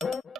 Woo-hoo!